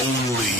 only